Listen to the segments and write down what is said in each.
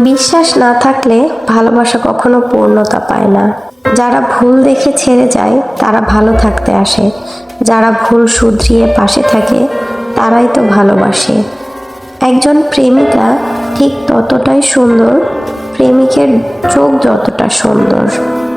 বিশ্বাস না থাকলে ভালোবাসা কখনো পূর্ণতা পায় না। যারা ভুল দেখে ছেড়ে যায়, তারা ভালো থাকতে আসে। যারা ভুল শুধরিয়ে পাশে থাকে, তারাই তো ভালোবাসে। একজন প্রেমিকা ঠিক ততটাই সুন্দর, প্রেমিকের চোখ যতটা সুন্দর,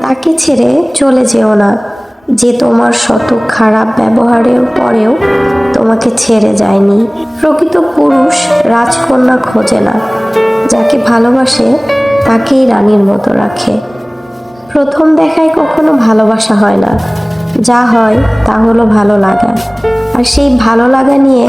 তাকে ছেড়ে চলে যেও না। যে তোমার শত খারাপ ব্যবহারের পরেও তোমাকে ছেড়ে যায়নি। প্রকৃত পুরুষ রাজকন্যা খোঁজে না। যাকে ভালোবাসে, তাকেই রানীর মতো রাখে। প্রথম দেখায় কখনো ভালোবাসা হয় না। যা হয়, তা হলো ভালো লাগা। আর সেই ভালো লাগা নিয়ে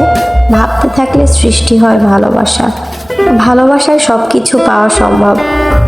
ভাবতে থাকলে সৃষ্টি হয় ভালোবাসা। ভালোবাসায় সব কিছু পাওয়া সম্ভব,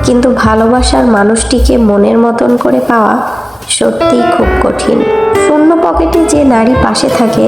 কিন্তু ভালোবাসার মানুষটিকে মনের মতন করে পাওয়া সত্যিই খুব কঠিন। শূন্য পকেটে যে নারী পাশে থাকে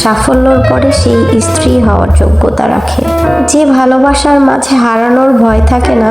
সাফল্যর পরে সেই স্ত্রী হওয়ার যোগ্যতা রাখে। যে ভালোবাসার মাঝে হারানোর ভয় থাকে না,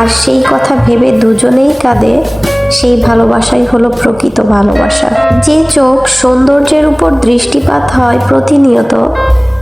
আর সেই কথা ভেবে দুজনেই কাঁদে, সেই ভালোবাসাই হলো প্রকৃত ভালোবাসা। যে চোখ সৌন্দর্যের উপর দৃষ্টিপাত হয় প্রতিনিয়ত,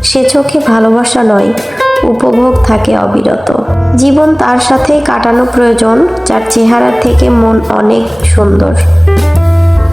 সে চোখে ভালোবাসা নয়, উপভোগ থাকে অবিরত। জীবন তার সাথে কাটানো প্রয়োজন, যার চেহারা থেকে মন অনেক সুন্দর।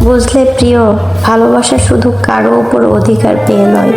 বুঝলে প্রিয়, ভালোবাসা শুধু কারও উপর অধিকার পেয়ে নয়,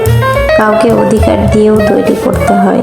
কাউকে অধিকার দিয়েও তৈরি করতে হয়।